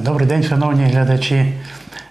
Добрий день, шановні глядачі.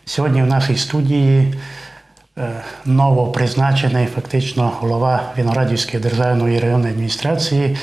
Сьогодні в нашій студії е, новопризначений фактично голова Виноградівської державної районної адміністрації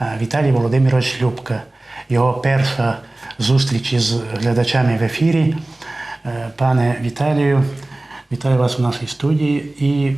е, Віталій Володимирович Любка. Його перша зустріч із глядачами в ефірі. Е, Пане Віталію, вітаю вас у нашій студії. І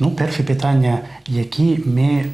ну, перше питання, які ми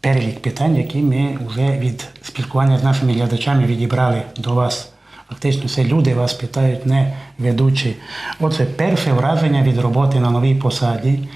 перелік питань, які ми вже від спілкування з нашими глядачами відібрали до вас. Фактично, це люди вас питають, не ведучі. Отже, перше враження від роботи на новій посаді.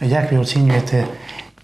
Як ви оцінюєте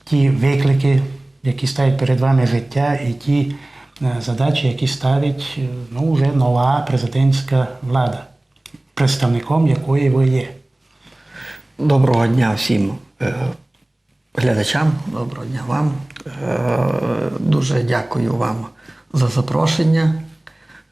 ті виклики, які ставить перед вами життя, і ті е, задачі, які ставить е, ну, вже нова президентська влада, представником якої ви є? Доброго дня всім е, глядачам, доброго дня вам. Дуже дякую вам за запрошення.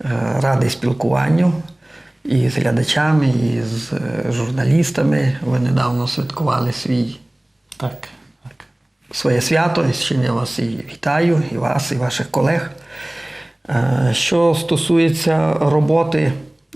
Е, Радий спілкуванню і з глядачами, і з е, журналістами. Ви недавно святкували свій, Так, так. своє свято, з чим я вас і вітаю, і вас, і ваших колег. Е, Що стосується роботи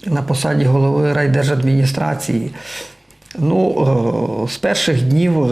на посаді голови райдержадміністрації, ну, з перших днів,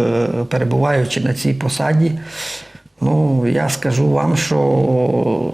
перебуваючи на цій посаді, ну, я скажу вам, що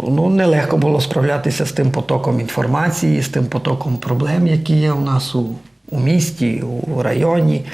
ну, нелегко було справлятися з тим потоком інформації, з тим потоком проблем, які є у нас у, у місті, у районі.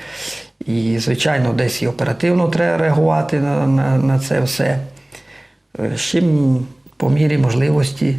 І, звичайно, десь і оперативно треба реагувати на, на, на це все. Е, З чим по мірі можливості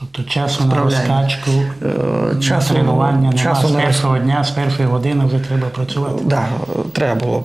Тобто часу на розкачку, Е, на часу- тренування нема. часу з першого дня, з першої години вже треба працювати. Да, треба було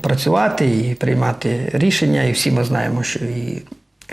працювати і приймати рішення. І всі ми знаємо, що і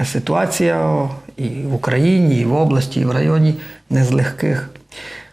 ситуація і в Україні, і в області, і в районі не з легких.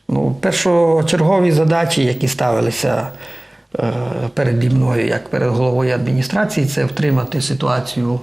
Ну, першочергові задачі, які ставилися е, переді мною, як перед головою адміністрації, це втримати ситуацію,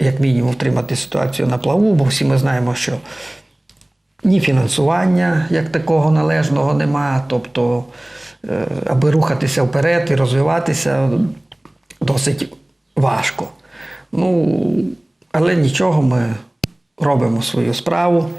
як мінімум, втримати ситуацію на плаву, бо всі ми знаємо, що ні фінансування як такого належного нема. Тобто, е, аби рухатися вперед і розвиватися, досить важко. Ну, але нічого, ми робимо свою справу,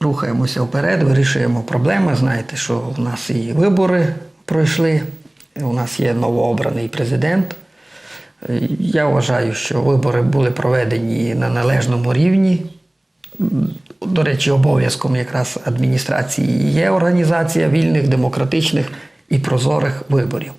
рухаємося вперед, вирішуємо проблеми. Знаєте, що у нас і вибори пройшли, у нас є новообраний президент. Я вважаю, що вибори були проведені на належному рівні. До речі, обов'язком якраз адміністрації є організація вільних, демократичних і прозорих виборів.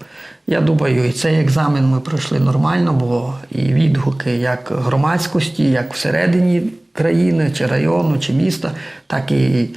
Я думаю, і цей екзамен ми пройшли нормально, бо і відгуки як громадськості, як всередині країни, чи району, чи міста, так і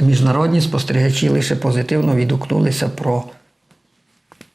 міжнародні спостерігачі лише позитивно відгукнулися про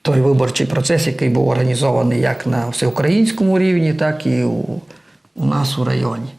той виборчий процес, який був організований як на всеукраїнському рівні, так і у, у нас у районі.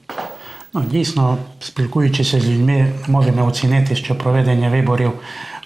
Ну, дійсно, спілкуючися з людьми, можемо оцінити, що проведення виборів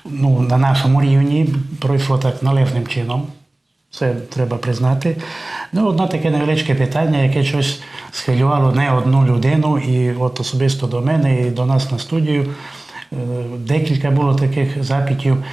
ну, на нашому рівні пройшло так належним чином. Це треба признати. Ну, одне таке невеличке питання, яке щось схвилювало не одну людину, і от особисто до мене і до нас на студію. Е, Декілька було таких запитів.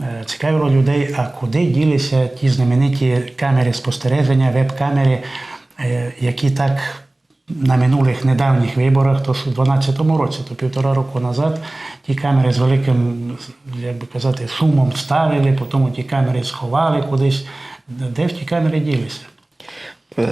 Е, Цікавило людей, а куди ділися ті знамениті камери спостереження, веб-камери, е, які так на минулих недавніх виборах, то в 2012 році, то півтора року назад, ті камери з великим, як би казати, шумом ставили, потім ті камери сховали кудись. Де в ті камери ділися? Е,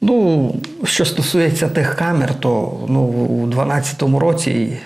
Ну, що стосується тих камер, то ну, у 2012 році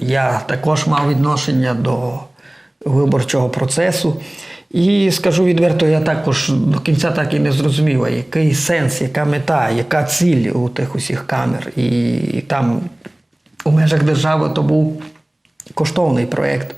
я також мав відношення до виборчого процесу. І скажу відверто, я також до кінця так і не зрозумів, а який сенс, яка мета, яка ціль у тих усіх камер. І там у межах держави то був коштовний проєкт,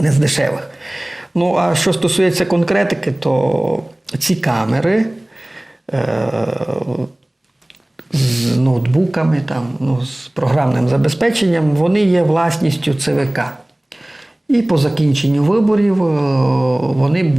не з дешевих. Ну, а що стосується конкретики, то ці камери е, з ноутбуками, там, ну, з програмним забезпеченням, вони є власністю ЦВК. І по закінченню виборів е, вони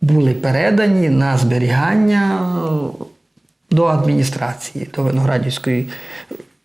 були передані на зберігання е, до адміністрації, до Виноградівської.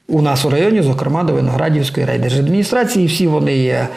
У нас у районі, зокрема, до Виноградівської райдержадміністрації. Всі вони є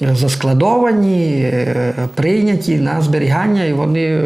заскладовані, е, прийняті на зберігання, і вони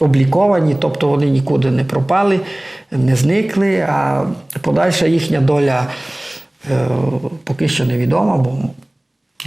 обліковані, тобто вони нікуди не пропали, не зникли, а подальша їхня доля поки що невідомо, бо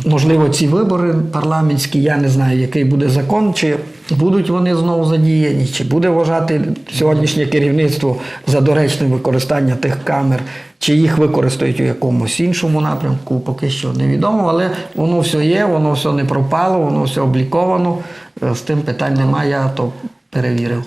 можливо ці вибори парламентські, я не знаю, який буде закон, чи будуть вони знову задіяні, чи буде вважати сьогоднішнє керівництво за доречне використання тих камер, чи їх використають у якомусь іншому напрямку, поки що невідомо, але воно все є, воно все не пропало, воно все обліковано. Е, З тим питань немає, я то перевірив.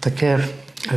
Таке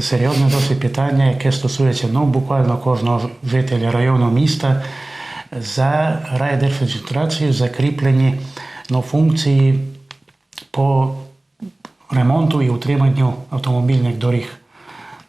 серйозне досить питання, яке стосується ну, буквально кожного жителя району міста. За райдержадміністрацією закріплені ну, функції по ремонту і утриманню автомобільних доріг.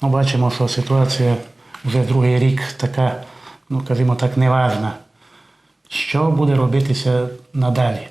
Ну, бачимо, що ситуація вже другий рік така, ну, кажімо так, неважна. Що буде робитися надалі?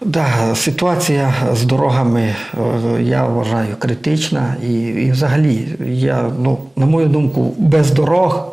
Да, ситуація з дорогами, е, я вважаю, критична. І, і взагалі, я, ну, на мою думку, без дорог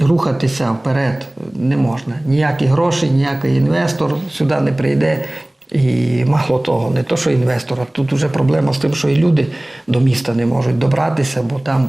рухатися вперед не можна. Ніякі гроші, ніякий інвестор сюди не прийде. І мало того, не то, що інвестор, а тут вже проблема з тим, що і люди до міста не можуть добратися, бо там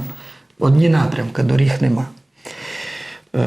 одні напрямки, доріг нема. Е,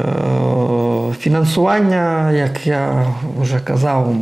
Фінансування, як я вже казав,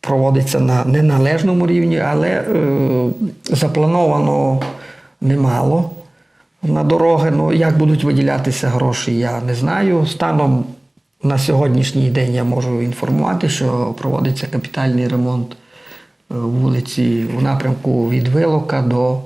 проводиться на неналежному рівні, але е, заплановано немало на дороги. Ну, як будуть виділятися гроші, я не знаю. Станом на сьогоднішній день я можу інформувати, що проводиться капітальний ремонт е, вулиці у напрямку від Вилока до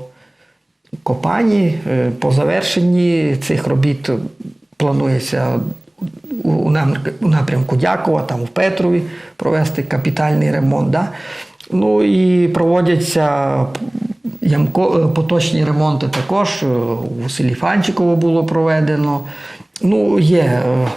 Копані. Е, По завершенні цих робіт планується у- напрямку Дякова, там в Петрові провести капітальний ремонт. Да? Ну і проводяться ямко, е, поточні ремонти також. Е, У селі Фанчиково було проведено. Ну, є е,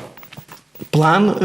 план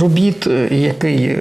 робіт, який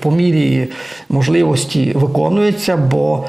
по мірі можливості виконується, бо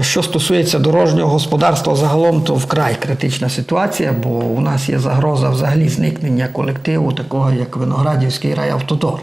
що стосується дорожнього господарства загалом, то вкрай критична ситуація, бо у нас є загроза взагалі зникнення колективу, такого як Виноградівський райавтодор.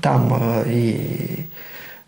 Там і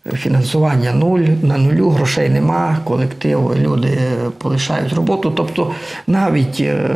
фінансування нуль, на нулю грошей нема, колектив, люди е, полишають роботу. Тобто, навіть е,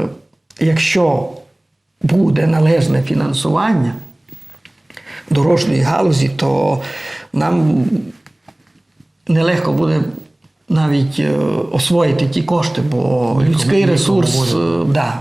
якщо буде належне фінансування дорожньої галузі, то нам нелегко буде навіть е, освоїти ті кошти, бо людський ресурс да,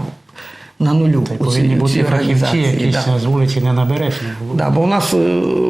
на нулю. Та й у повинні у бути фахівці, якісь да. з вулиці не набереш. Да, бо у нас е,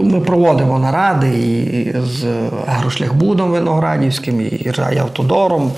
ми проводимо наради і з Агрошляхбудом Виноградівським, і райавтодором.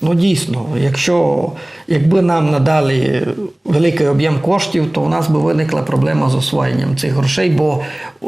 Ну дійсно, якщо якби нам надали великий об'єм коштів, то у нас би виникла проблема з освоєнням цих грошей, бо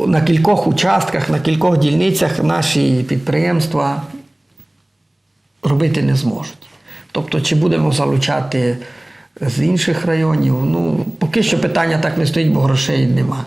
на кількох участках, на кількох дільницях наші підприємства робити не зможуть. Тобто, чи будемо залучати з інших районів, ну поки що питання так не стоїть, бо грошей нема.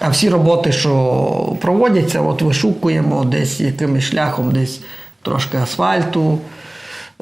А всі роботи, що проводяться, от вишукуємо десь якимось шляхом, десь трошки асфальту,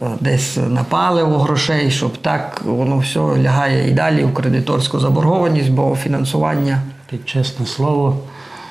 е, десь на паливо грошей, щоб так воно все лягає і далі у кредиторську заборгованість, бо фінансування Під чесне слово,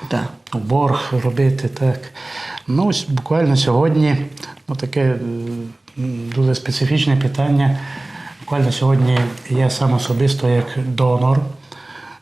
так. борг робити так. Ну, ось буквально сьогодні, ну таке е, дуже специфічне питання. Буквально сьогодні я сам особисто як донор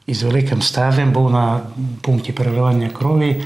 із великим стажем був на пункті переливання крові,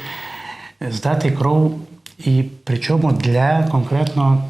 здати кров, і причому для конкретно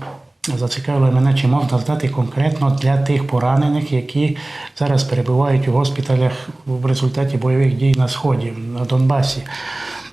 зацікавило мене, чи можна здати конкретно для тих поранених, які зараз перебувають у госпіталях в результаті бойових дій на Сході, на Донбасі.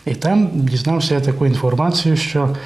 І там дізнався я таку інформацію, що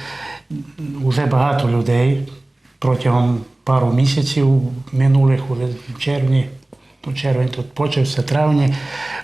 вже багато людей протягом пару місяців минулих, уже в червні, ну, червень тут почався, травні,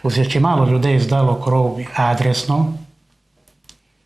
вже чимало людей здало кров адресно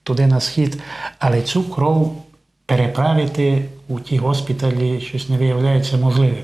туди на схід, але цю кров переправити у ті госпіталі щось не виявляється можливим.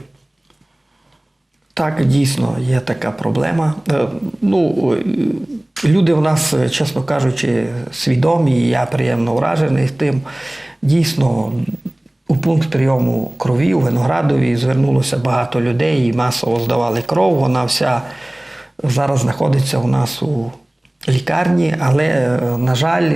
Так, дійсно, є така проблема. Е, Ну, е, люди в нас, е, чесно кажучи, свідомі, і я приємно вражений тим. Дійсно, у пункт прийому крові у Виноградові звернулося багато людей і масово здавали кров. Вона вся зараз знаходиться у нас у лікарні, але, е, на жаль,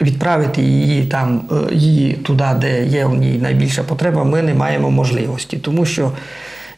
відправити її там, е, її туди, де є в ній найбільша потреба, ми не маємо можливості. Тому що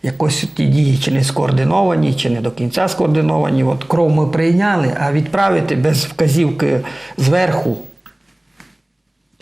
якось ті дії чи не скоординовані, чи не до кінця скоординовані. От кров ми прийняли, а відправити без вказівки зверху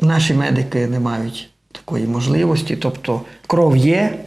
наші медики не мають такої можливості. Тобто кров є,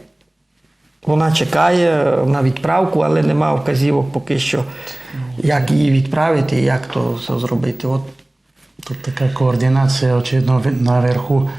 вона чекає на відправку, але немає вказівок поки що, як її відправити і як то все зробити. От Тут така координація, очевидно, наверху.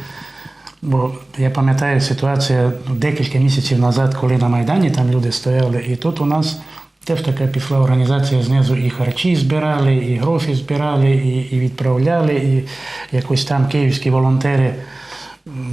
Бо я пам'ятаю ситуацію декілька місяців назад, коли на Майдані там люди стояли, і тут у нас теж така пішла організація знизу, і харчі збирали, і гроші збирали, і, і відправляли, і якось там київські волонтери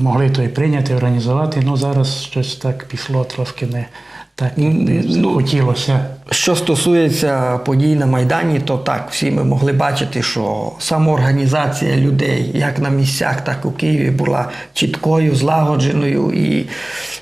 могли то і прийняти, організувати. Ну зараз щось так пішло трошки не так Ну, хотілося. Що стосується подій на Майдані, то так, всі ми могли бачити, що самоорганізація людей, як на місцях, так і у Києві, була чіткою, злагодженою, і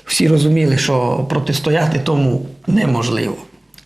всі розуміли, що протистояти тому неможливо.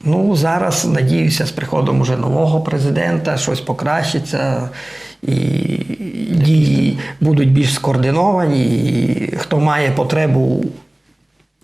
Ну, зараз, надіюся, з приходом уже нового президента щось покращиться, і дії будуть більш скоординовані, і хто має потребу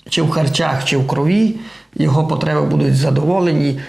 чи в харчах, чи в крові, його потреби будуть задоволені.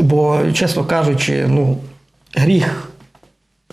Бо, чесно кажучи, ну, гріх,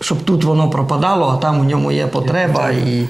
щоб тут воно пропадало, а там у ньому є потреба. І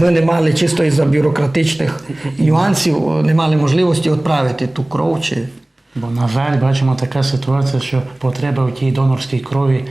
ми не мали чисто із-за бюрократичних нюансів, не мали можливості відправити ту кров. Чи... Бо, на жаль, бачимо така ситуація, що потреба у тій донорській крові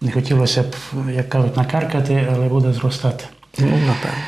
не хотілося б, як кажуть, накаркати, але буде зростати. Ну, напевно.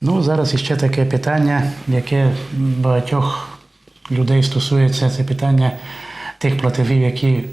Ну, зараз іще таке питання, яке багатьох людей стосується, це питання тих платежів, які,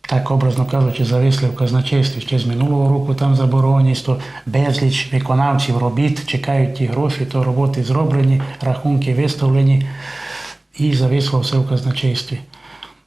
так образно кажучи, зависли в казначействі ще з минулого року там забороненість, безліч виконавців робіт чекають ті гроші, то роботи зроблені, рахунки виставлені і зависло все в казначействі.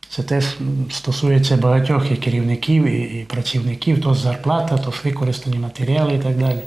Це теж стосується багатьох і керівників, і, працівників, то зарплата, то використані матеріали і так далі.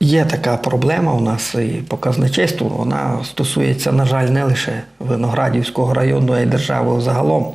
Є така проблема у нас і по казначейству. Вона стосується, на жаль, не лише Виноградівського району, а й держави загалом.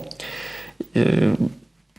Е,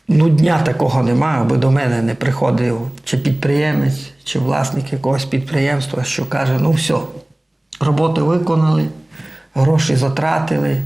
Ну, дня такого нема, аби до мене не приходив чи підприємець, чи власник якогось підприємства, що каже: ну все, роботи виконали, гроші затратили,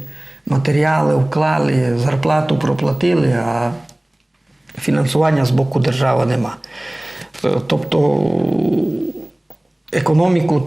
матеріали вклали, зарплату проплатили, а фінансування з боку держави нема. Е, Тобто економіку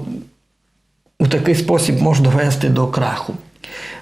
у такий спосіб може довести до краху.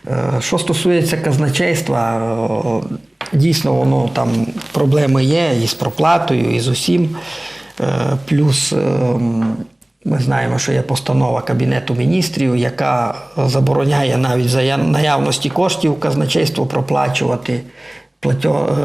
Е, Що стосується казначейства, е, дійсно воно там проблеми є і з проплатою, і з усім. Плюс е, м, ми знаємо, що є постанова Кабінету міністрів, яка забороняє навіть за наявності коштів казначейству проплачувати е,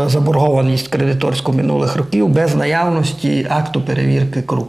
заборгованість кредиторську минулих років без наявності акту перевірки КРУ.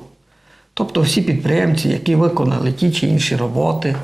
Тобто всі підприємці, які виконали ті чи інші роботи,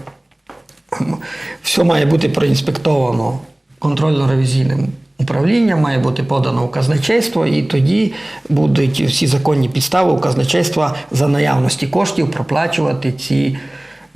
все має бути проінспектовано контрольно-ревізійним управлінням, має бути подано в казначейство, і тоді будуть всі законні підстави у казначейства за наявності коштів проплачувати ці,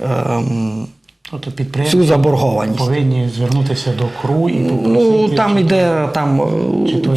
ем, Тобто цю заборгованість. повинні звернутися до КРУ і Ну, попросити, там чи- іде там,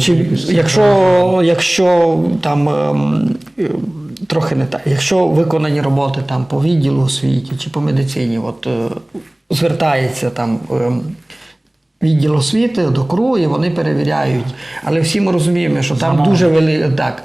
Чи чи, якщо, якщо там ем, трохи не так, якщо виконані роботи там по відділу освіті чи по медицині, от е, звертається там. Відділ освіти до КРУ, і вони перевіряють. Але всі ми розуміємо, що там дуже вели... так,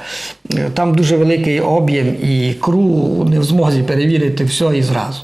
там дуже великий об'єм, і КРУ не в змозі перевірити все і зразу.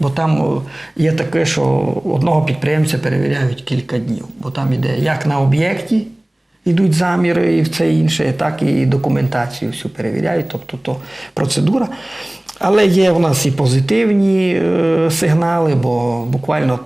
Бо там є таке, що одного підприємця перевіряють кілька днів, бо там іде як на об'єкті йдуть заміри і все інше, так і документацію всю перевіряють, тобто то процедура. Але є в нас і позитивні е, сигнали, бо буквально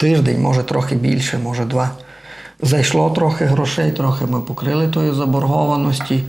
тиждень, може трохи більше, може два. Зайшло трохи грошей, трохи ми покрили тої заборгованості,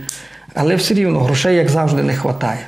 але все рівно грошей, як завжди, не вистачає.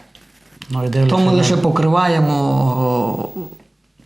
Ну, То ми лише покриваємо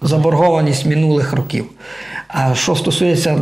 заборгованість минулих років. А що стосується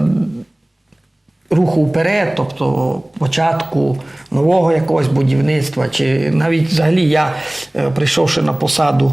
руху вперед, тобто початку нового якогось будівництва, чи навіть взагалі я, е, прийшовши на посаду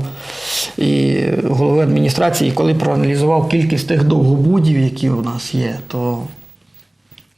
і голови адміністрації, коли проаналізував кількість тих довгобудів, які у нас є, то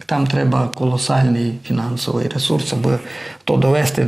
Там треба колосальний фінансовий ресурс, аби то довести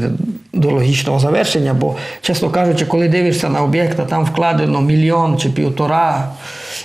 до логічного завершення. Бо, чесно кажучи, коли дивишся на об'єкт, а там вкладено мільйон чи півтора,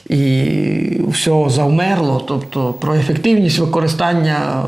і все завмерло. Тобто про ефективність використання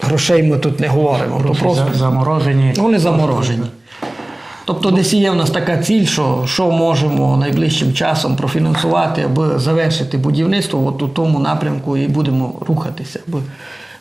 грошей ми тут не говоримо. То Просто просто заморожені. вони заморожені. Тобто, десь є в нас така ціль, що, що можемо найближчим часом профінансувати, аби завершити будівництво, от у тому напрямку і будемо рухатися, аби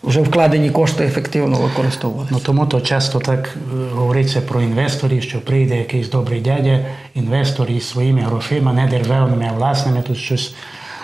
вже вкладені кошти ефективно використовувалися. Ну тому то часто так е, говориться про інвесторів, що прийде якийсь добрий дядя, інвестор із своїми грошима, не державними, а власними, тут щось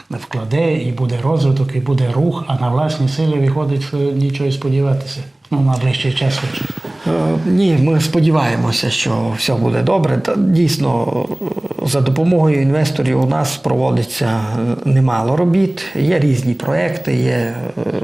вкладе, і буде розвиток, і буде рух, а на власні сили виходить, що нічого сподіватися. Ну, на ближчий час хоч. Е, Ні, ми сподіваємося, що все буде добре. Дійсно, е, за допомогою інвесторів у нас проводиться немало робіт. Є різні проекти, є е,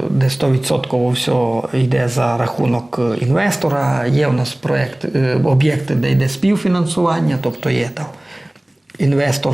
де 100% все йде за рахунок інвестора. Є у нас проект, об'єкти, де йде співфінансування, тобто є там інвестор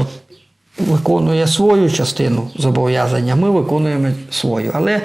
виконує свою частину зобов'язання, ми виконуємо свою. Але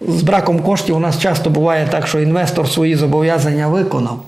з браком коштів у нас часто буває так, що інвестор свої зобов'язання виконав,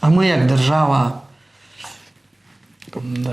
а ми, як держава,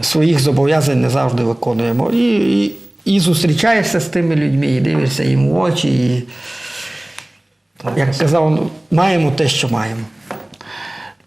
своїх зобов'язань не завжди виконуємо. І, і, і зустрічаєшся з тими людьми, і дивишся їм в очі. І, як казав, маємо те, що маємо.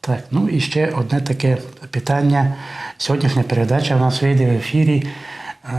Так, ну і ще одне таке питання. Сьогоднішня передача у нас вийде в ефірі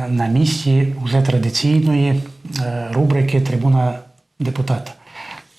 на місці вже традиційної е, рубрики Трибуна депутата.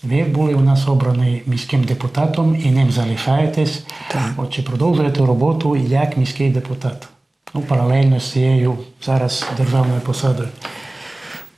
Ви були у нас обраний міським депутатом і ним залишаєтесь. Так. От чи продовжуєте роботу як міський депутат? Ну, паралельно з цією зараз державною посадою.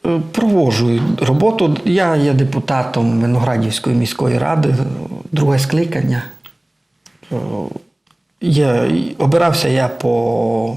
Е, роботу. Я є депутатом Виноградівської міської ради, друге скликання. Е, Є, обирався я по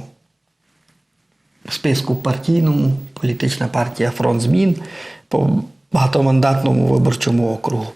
списку партійному, політична партія Фронт змін по багатомандатному виборчому округу.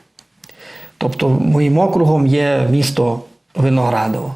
Тобто моїм округом є місто Виноградово.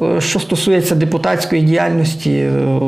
Е, Що стосується депутатської діяльності, е,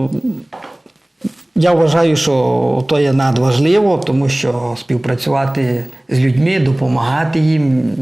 я вважаю, що то є надважливо, тому що співпрацювати з людьми, допомагати їм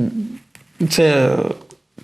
це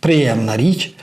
приємна річ.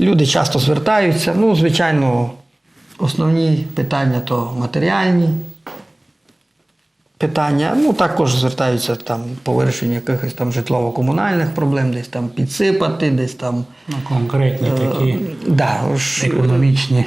Люди часто звертаються. Ну, звичайно, основні питання то матеріальні питання. Ну, також звертаються там по вирішенню якихось там житлово-комунальних проблем, десь там підсипати, десь там. Ну, конкретні такі Е, да, економічні.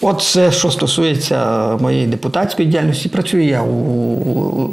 От це, що стосується моєї депутатської діяльності, працюю я у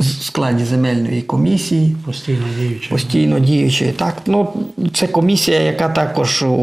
складі земельної комісії, Постійно діючі. постійно діючої. Так, ну, це комісія, яка також у,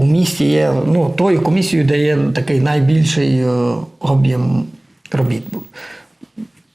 у місті є ну, тою комісією, де є такий найбільший е, об'єм робіт,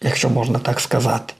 якщо можна так сказати.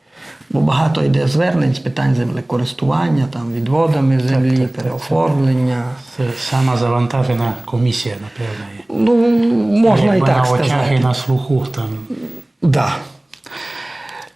Бо багато йде звернень з питань землекористування, там, відводами землі, так, так, переоформлення. Це сама завантажена комісія, напевно, є. Ну, можна і так на очах і на слуху там. Да.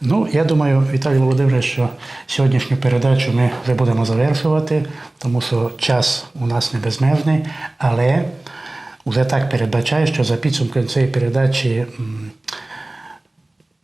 Ну, я думаю, Віталій Володимирович, що сьогоднішню передачу ми вже будемо завершувати, тому що час у нас не безмежний, але вже так передбачаю, що за підсумком цієї передачі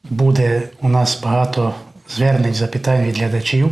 буде у нас багато звернень, запитань від глядачів.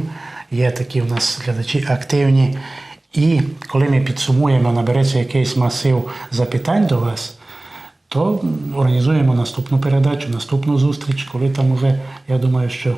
Є такі у нас глядачі активні. І коли ми підсумуємо, набереться якийсь масив запитань до вас, то організуємо наступну передачу, наступну зустріч, коли там уже, я думаю, що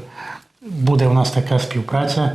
буде у нас така співпраця,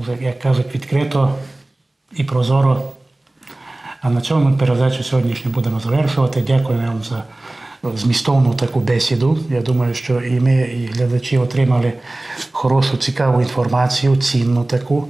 вже, як кажуть, відкрито і прозоро. А на цьому ми передачу сьогоднішню будемо завершувати. Дякую вам за змістовну таку бесіду. Я думаю, що і ми, і глядачі отримали хорошу, цікаву інформацію, цінну таку.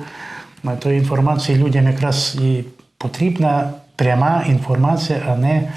Тої інформації людям якраз і потрібна пряма інформація, а не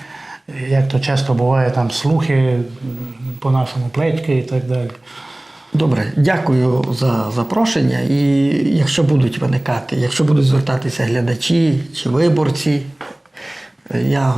як то часто буває там слухи по нашому плечки і так далі. Добре, дякую за запрошення. І якщо будуть виникати, якщо будуть звертатися глядачі чи виборці, я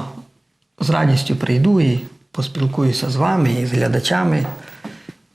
з радістю прийду і поспілкуюся з вами і з глядачами.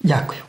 Дякую.